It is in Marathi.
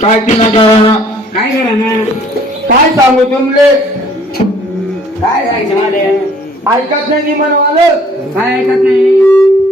काय तिला करा काय करा ना काय सांगू तुम्हाला काय ऐकत नाही म्हणवाल काय ऐकत नाही?